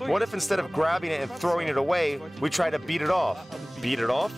What if instead of grabbing it and throwing it away, we try to beat it off? Beat it off?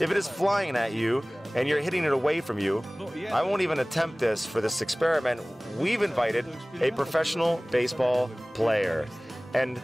If it is flying at you and you're hitting it away from you, I won't even attempt this for this experiment. We've invited a professional baseball player, and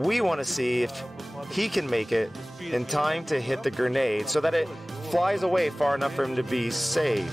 we want to see if he can make it in time to hit the grenade so that it flies away far enough for him to be safe.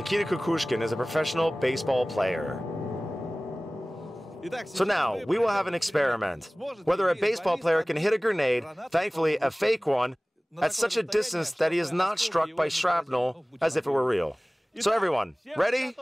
Nikita Kukushkin is a professional baseball player. So now, we will have an experiment. Whether a baseball player can hit a grenade, thankfully a fake one, at such a distance that he is not struck by shrapnel as if it were real. So everyone, ready?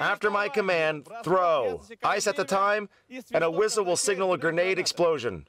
After my command, throw. I set the time, and a whistle will signal a grenade explosion.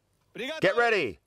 Get ready.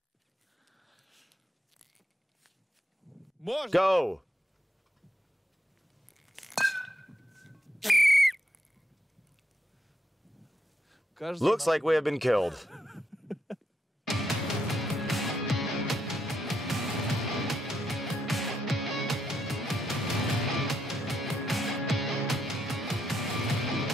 Go. Looks like we have been killed.